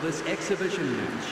this exhibition match,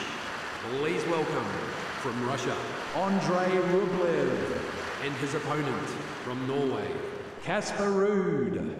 please welcome from Russia, Andrey Rublev, and his opponent from Norway, Casper Ruud.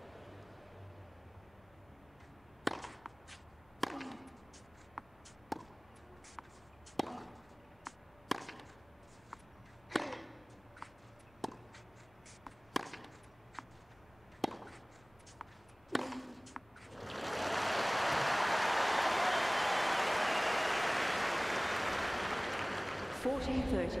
fifteen. Forty thirty.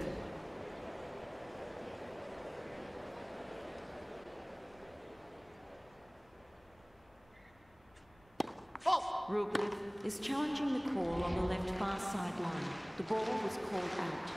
Rublev is challenging the call on the left far sideline. The ball was called out.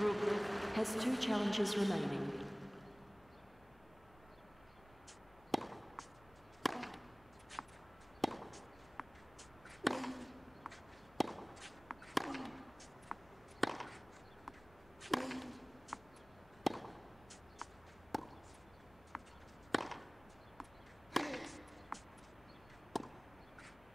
Rublev has two challenges remaining.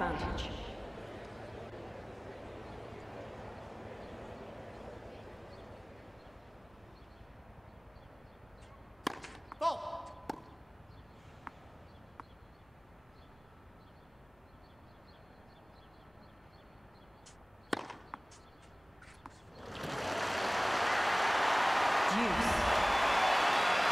Advantage.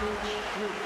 Advantage Rublev.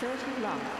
30 laps.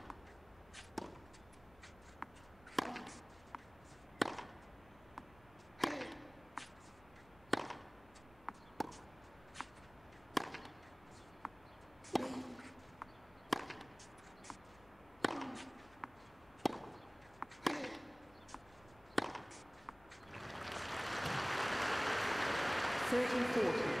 30, 40.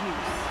Deuce.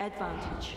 Advantage.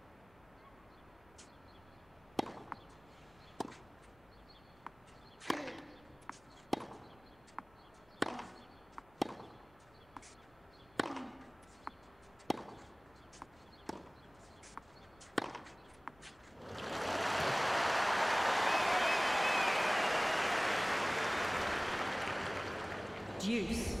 Deuce.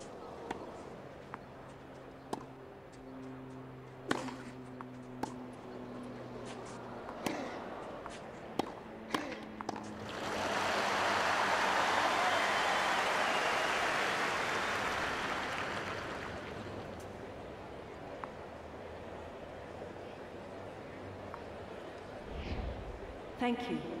Thank you.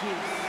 Chiefs.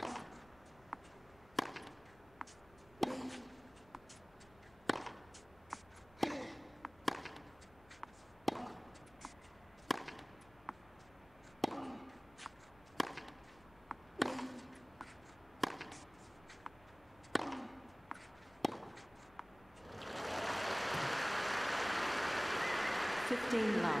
Christine Love.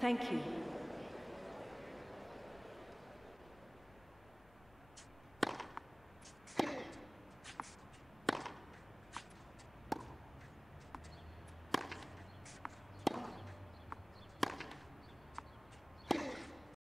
Thank you.